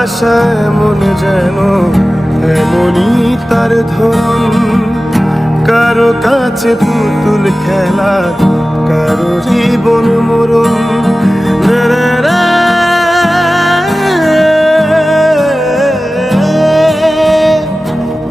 ভালোবাসা এমন যেন, এমনই তার ধরন কারও কাছে পুতুল খেলা, কারও জীবন মরণ।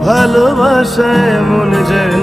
ভালোবাসা এমন যেন,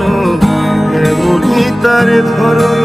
এমনই তার ধরন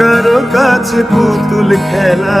কারও কাছে পুতুল খেলা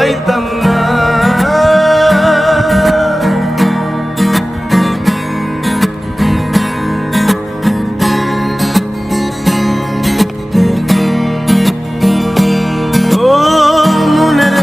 পাইতাম না।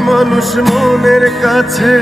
মানুষ মনের কাছে,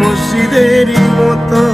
মসজিদেরই মতো।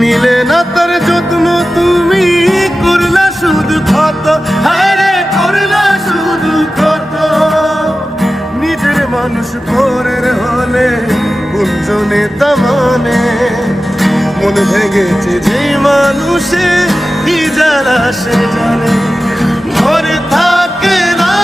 মিলে না তার যত্ন, তুমি করলা শুধু ক্ষত। হারে পরের হলে কুঞ্জনে তামানে। মন ভেঙেছে যে মানুষে, কি জ্বালা সে জানে। ঘরে থাকে না,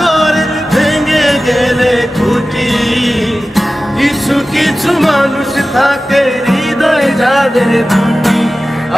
ঘরে ভেঙে গেলে খুঁটি। কিছু কিছু মানুষ থাকে হৃদয় যাদের দুটি।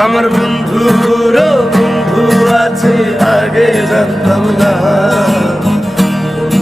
আমার বন্ধুর বন্ধু আছে, আগে জানতাম না।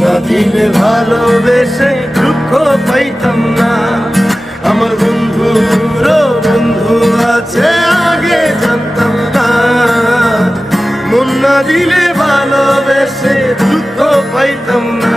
না দিলে ভালোবেসে দুঃখ পাইতাম না। আমার বন্ধুর বন্ধু আছে, আগে জানতাম না। মন না দিলে ভালোবেসে দুঃখ পাইতাম না।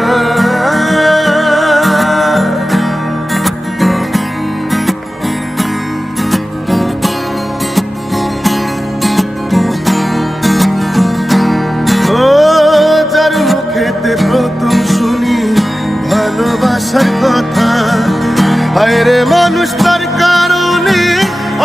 হায় রে মানুষ তার কারণে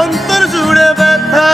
অন্তর জুড়ে ব্যথা।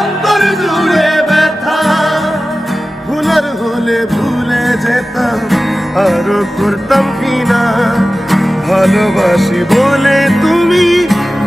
অন্তর জুড়ে ব্যথা। ভুলার হলে ভুলে যেতাম আরও করতাম কিনা? ভালোবাসি বলে তুমি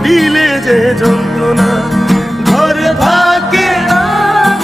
দিলে যে যন্ত্রণা। ঘরে থাকে না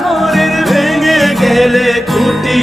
ঘরের ভেঙে গেলে খুঁটি।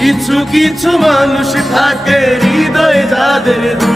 কিছু কিছু মানুষ থাকে হৃদয় যাদের দুটি